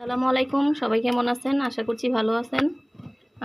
আসসালামু আলাইকুম, সবাই কেমন আছেন? আশা করছি ভালো আছেন।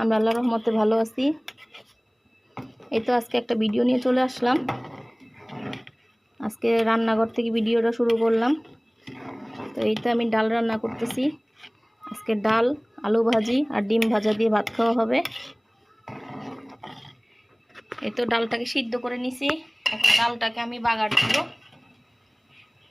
আমরা আল্লাহ রহমতে ভালো আছি। এই তো আজকে একটা ভিডিও নিয়ে চলে আসলাম। আজকে রান্নাঘর থেকে ভিডিওটা শুরু করলাম। তো এই তো আমি ডাল রান্না করতেছি। আজকে ডাল, আলু ভাজি আর ডিম ভাজা দিয়ে ভাত খাওয়া হবে। এই তো ডালটাকে সিদ্ধ করে নিছি। এখন ডালটাকে আমি বাগার দিব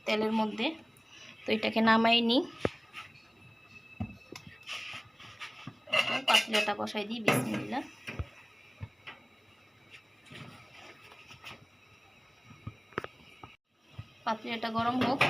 তেলের মধ্যে। তো এটাকে নামাই নিই পাতলাটা বসাই দিই বিসমিল্লা পাতলাটা গরম হোক।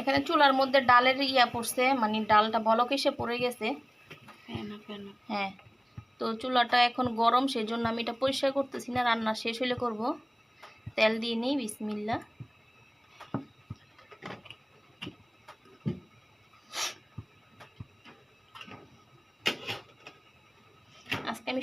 এখানে চুলার মধ্যে ডালের ইয়া পড়ছে মানে ডালটা বলক এসে পড়ে গেছে। হ্যাঁ তো চুলাটা এখন গরম সেজন্য আমি এটা পরিষ্কার করতেছি না রান্না শেষ হলে করব। তেল দিয়ে নিই বিসমিল্লা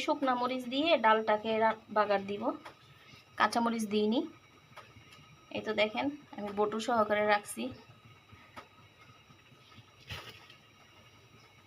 শুকনা মরিচ দিয়ে ডালটাকে বাগার দিব। কাঁচা মরিচ দিইনি। এই তো দেখেন, আমি বটু সহকারে রাখছি।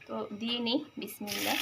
তো দিয়ে নিই বিসমিল্লা।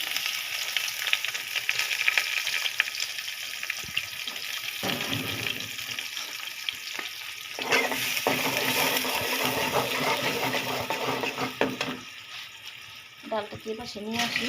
ডালটা কে পাশে নিয়ে আসি।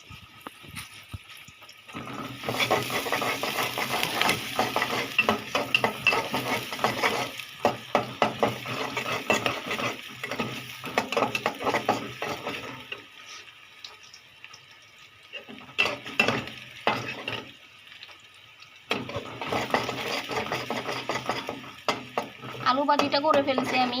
ভাজিটা করে ফেলছি আমি।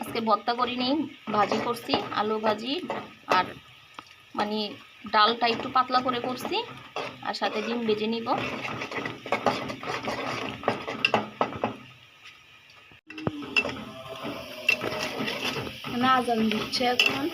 আজকে ভর্তা করি নেই ভাজি করছি আলু ভাজি আর মানে ডালটা একটু পাতলা করে করছি আর সাথে ডিম ভেজে নিব। না আজান দিচ্ছে এখন।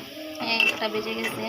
হ্যাঁ একটা বেজে গেছে।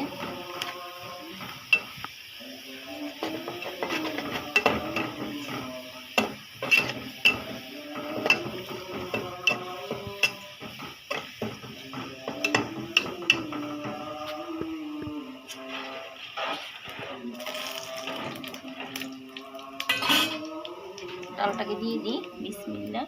ডালটাকে দিয়ে দিই বিসমিল্লা।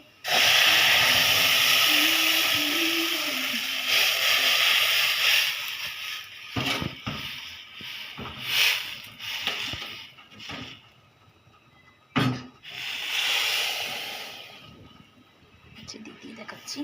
আচ্ছা দেখাচ্ছি।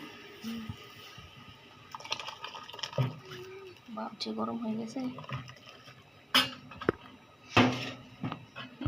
বাপছে গরম হয়ে গেছে।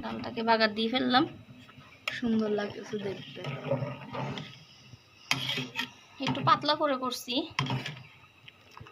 ডালটাকে বাগার দিয়ে ফেললাম। সুন্দর লাগতেছে দেখতে। একটু পাতলা করে করছি।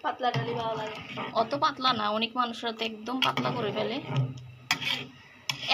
পাতলা ডালি ভালো লাগে। অত পাতলা না অনেক মানুষরা তো একদম পাতলা করে ফেলে।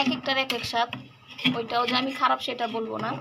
এক একটার এক এক স্বাদ ওইটাও যে আমি খারাপ সেটা বলব না।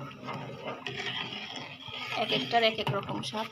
এক একটার এক এক রকম স্বাদ।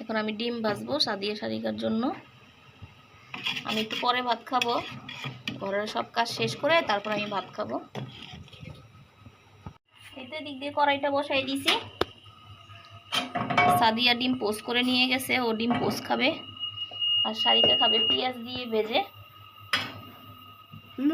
এখন আমি ডিম ভাজবো সাদিয়া শারিকার জন্য। আমি একটু পরে ভাত খাব। ঘরের সব কাজ শেষ করে তারপর আমি ভাত খাব। এতে দিক দিয়ে কড়াইটা বসাই দিছি। সাদিয়া ডিম পোস্ট করে নিয়ে গেছে ও ডিম পোস্ট খাবে। আর শারিকা খাবে পেঁয়াজ দিয়ে ভেজে।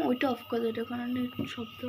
ওইটা অফ করে এটা কারণে শব্দ।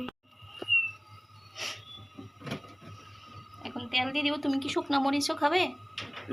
এখন তেল দিয়ে দিব। তুমি কি শুকনা মরিচও খাবে?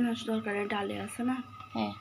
না দরকারে ডালে আছে না। হ্যাঁ।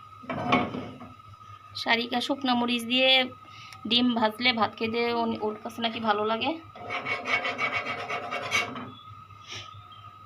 শারিকা শুকনা মরিচ দিয়ে ডিম ভাজলে ভাত খেতে উনি- ওর কাছে নাকি ভালো লাগে।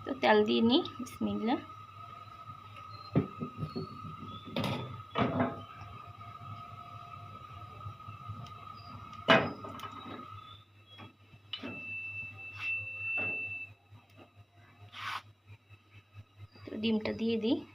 তো তেল দিয়ে নিই, বিসমিল্লা। তো ডিমটা দিয়ে দিই।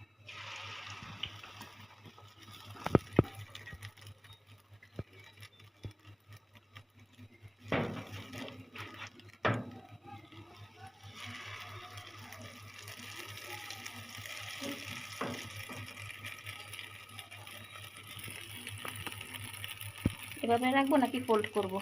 এভাবে রাখব নাকি ফোল্ড করব।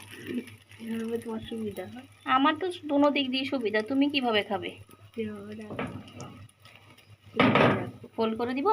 এভাবে তোমার সুবিধা হয়। আমার তো দুনো দিক দিয়ে সুবিধা। তুমি কীভাবে খাবে? এভাবে রাখো ফোল্ড করে দিব?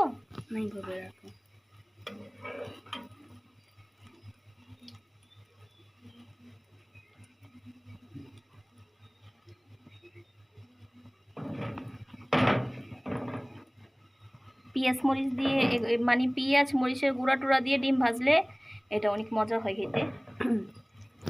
না এইভাবে রাখো পেঁয়াজ মরিচ দিয়ে মানে পেঁয়াজ মরিচের গুঁড়া টুড়া দিয়ে ডিম ভাজলে এটা অনেক মজা হয় খেতে।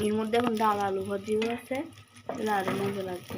এর মধ্যে এখন ডাল, আলু ভাজিও আছে তাহলে আরও মজা লাগবে।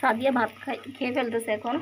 সাদিয়া ভাত খাই খেয়ে ফেলতেছে এখন।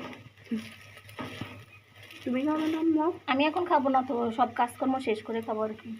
তুমি খাবে না? আমি এখন খাব না তো সব কাজকর্ম শেষ করে খাব আর কি।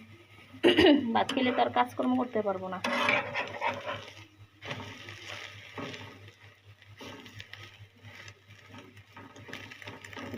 ভাত খেলে তো আর কাজকর্ম করতে পারব না।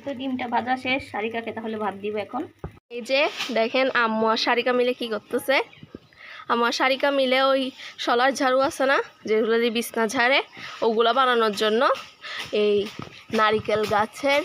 তো ডিমটা ভাজা শেষ সারিকাকে তাহলে ভাত দিব এখন। এই যে দেখেন আম্মু আর সারিকা মিলে কি করতেছে? আমার সারিকা মিলে ওই শলার ঝাড়ু আছে না, যেগুলো দিয়ে বিছনা ঝাড়ে, ওগুলো বানানোর জন্য এই নারিকেল গাছের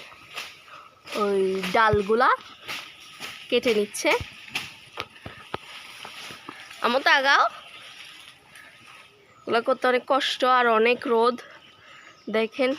ওই ডালগুলা কেটে নিচ্ছে। আমার তো আগাও ওগুলো করতে অনেক কষ্ট আর অনেক রোদ। দেখেন।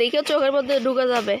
দেখিও চোখের মধ্যে ঢুকে যাবে।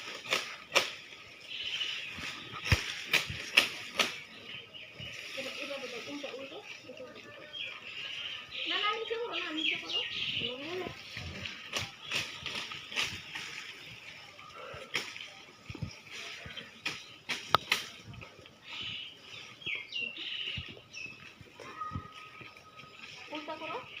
না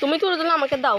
তুমি তুলে দিলে আমাকে দাও।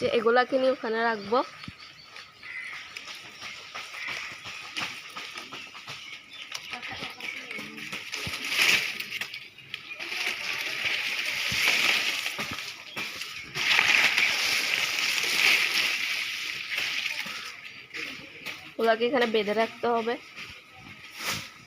যে এগুলাকে নিয়ে ওখানে রাখব। ওগুলাকে এখানে বেঁধে রাখতে হবে।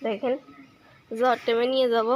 দেখেন জ্বর টেমে নিয়ে যাব।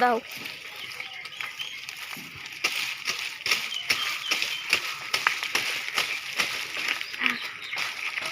দাও।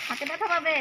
হাতে ব্যথা পাবে?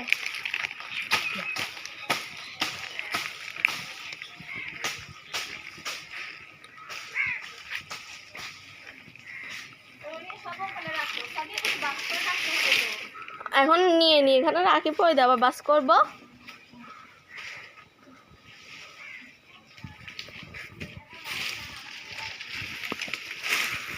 এখন নিয়ে নিয়ে এখানে রাখি পরে দিয়ে আবার বাস করব।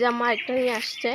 যে আমার একটা নিয়ে আসছে।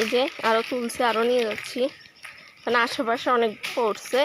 এই যে আরও তুলছে, আরও নিয়ে যাচ্ছি। মানে আশেপাশে অনেক পড়ছে।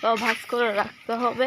তো ভাজ করে রাখতে হবে।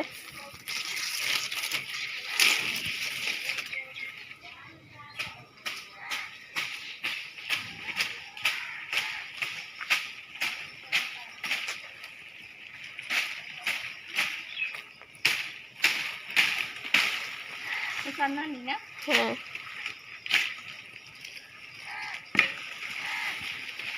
হ্যাঁ।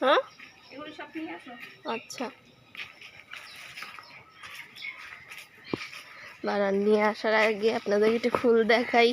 হ্যাঁ? আচ্ছা। বারান নিয়ে আসার আগে আপনাদের একটু ফুল দেখাই।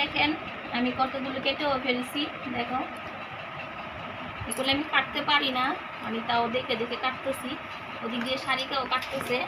দেখেন, আমি কতগুলো কেটেও ফেলছি, দেখো। এগুলো আমি কাটতে পারি না, আমি তাও দেখে দেখে কাটতেছি। ওদিক দিয়ে শাড়িটাও কাটতেছে।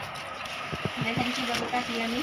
দেখেন কীভাবে কাটি আমি।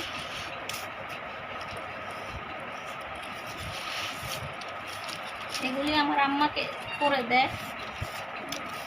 এগুলি আমার আম্মাকে করে দেয়।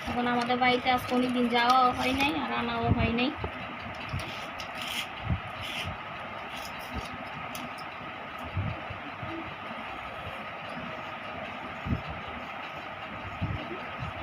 এখন আমাদের বাড়িতে আজ কোনোদিন যাওয়াও হয় নাই আর আনাও হয় নাই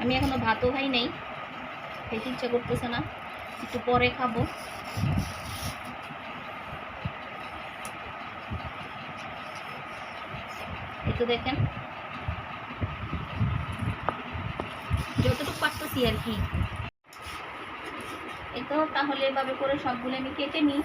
আমি এখনও ভাতও খাই নাই। খেতে ইচ্ছা করতেছে না। একটু পরে খাব। তো দেখেন। যতটুকু পারতেছি আর কি। তাহলে করে আমি কেটে নিই।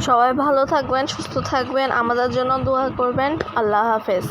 সবাই ভালো থাকবেন, সুস্থ থাকবেন। আমাদের জন্য দোয়া করবেন। আল্লাহ হাফেজ।